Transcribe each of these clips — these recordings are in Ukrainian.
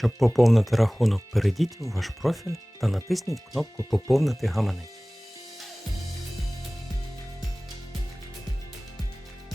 Щоб поповнити рахунок, перейдіть у ваш профіль та натисніть кнопку Поповнити гаманець.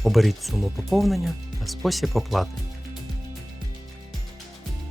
Оберіть суму поповнення та спосіб оплати.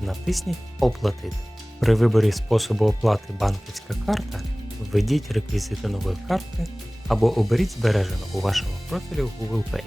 Натисніть Оплатити. При виборі способу оплати банківська карта введіть реквізити нової картки або оберіть збережену у вашому профілі Google Pay.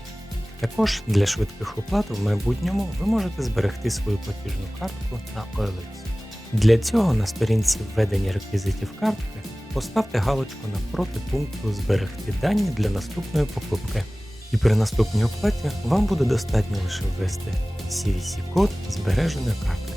Також для швидких оплат в майбутньому ви можете зберегти свою платіжну картку на OLX. Для цього на сторінці введення реквізитів картки поставте галочку навпроти пункту Зберегти дані для наступної покупки. І при наступній оплаті вам буде достатньо лише ввести CVC-код збереженої картки.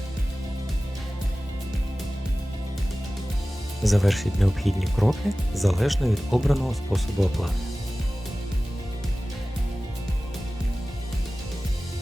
Завершіть необхідні кроки залежно від обраного способу оплати.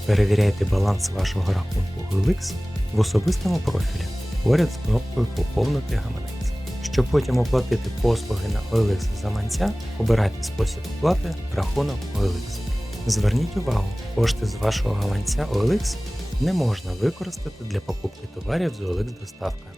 Перевіряйте баланс вашого рахунку OLX в особистому профілі поряд з кнопкою Поповнити гаманець. Щоб потім оплатити послуги на OLX заманця, обирайте спосіб оплати рахунок OLX. Зверніть увагу, кошти з вашого гаманця OLX не можна використати для покупки товарів з OLX доставка.